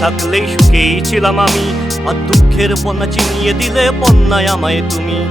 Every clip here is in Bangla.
থাকলেই সুখেই ছিলাম আমি। আর দুঃখের বন্যা চিনিয়ে দিলে বন্যায় আমায় তুমি।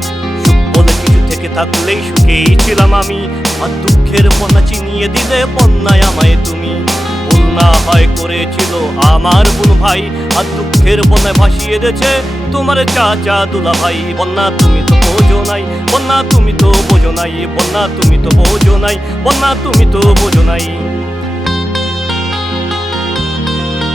সুখ বলে কিছু থেকে থাকলেই সুখেই ছিলাম আমি। আর দুঃখের বন্যা চিনিয়ে দিলে বন্যায় আমায় তুমি। বন্যা হয় করেছিল আমার বোন ভাই। আর দুঃখের বন্যায় ভাসিয়ে দিয়েছে তোমার চাচা দুলা ভাই। বন্যা তুমি তো বোঝো নাই, বন্যা তুমি তো বোঝো নাই, বন্যা তুমি তো বোঝো নাই, বন্যা তুমি তো বোঝো নাই।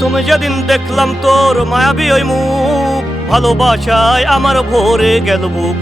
প্রথমে যেদিন দেখলাম তোর মায়াবী ওই মুখ, ভালোবাসায় আমার ভরে গেল বুক।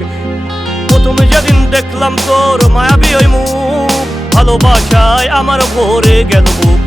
প্রথম যেদিন দেখলাম তোর মায়াবী ওই মুখ, ভালোবাসায় আমার ভরে গেল বুক।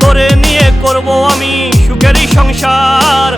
তোরে নিয়ে করব আমি সুখেরই সংসার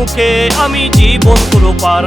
মুখে আমি জীবন পুরো পার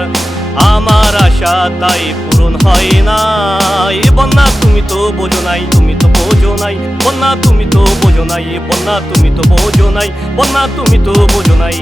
আমার আশা তাই পূরণ হয় নাই। বন্যা তুমি তো বোঝো নাই, তুমি তো বোঝো নাই। বন্যা তুমি তো বোঝো নাই বন্যা তুমি তো বোঝো নাই। বন্যা তুমি তো বোঝো নাই।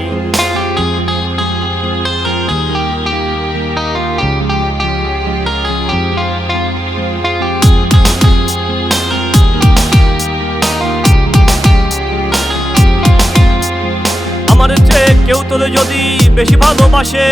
আমার চেয়ে কেউ তোলে যদি বেশি ভালোবাসে,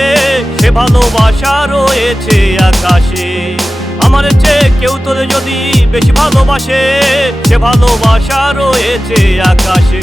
সে ভালোবাসা রয়েছে আকাশে। আমার চেয়ে কেউ তোলে যদি বেশি ভালোবাসে, সে ভালোবাসা রয়েছে আকাশে।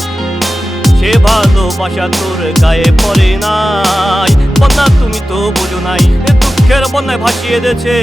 সে ভালোবাসা তোর গায়ে পড়ে নাই। বন্যা তুমি তো বোঝো নাই দুঃখের বন্যায় ভাসিয়ে দিয়েছে।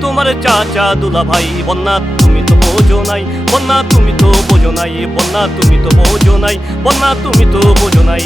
তোমার চাচা দুলা ভাই বন্যা তুমি তো বোঝো নাই। বন্যা তুমি তো বোঝো নাই, বন্যা তুমি তো বোঝো নাই। বন্যা তুমি তো বোঝো নাই।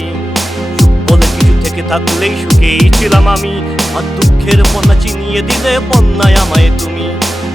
থাকলেই সুখেই ছিলাম আমি। আর দুঃখের বন্যা চিনিয়ে দিলে বন্যায় আমায় তুমি।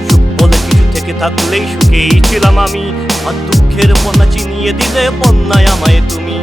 সুখ বলে কিছু থেকে থাকলেই সুখেই ছিলাম আমি। আর দুঃখের বন্যা চিনিয়ে দিলে বন্যায় আমায় তুমি।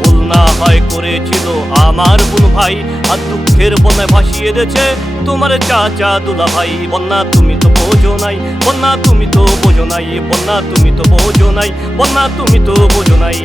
বন্যা হয় করেছিল আমার বোন ভাই। আর দুঃখের বন্যায় ভাসিয়ে দিয়েছে তোমার চাচা দুলা ভাই বন্যা তুমি তো বোঝো নাই, বন্যা তুমি তো বোঝো নাই, বন্যা তুমি তো বোঝো নাই, বন্যা তুমি তো বোঝো নাই।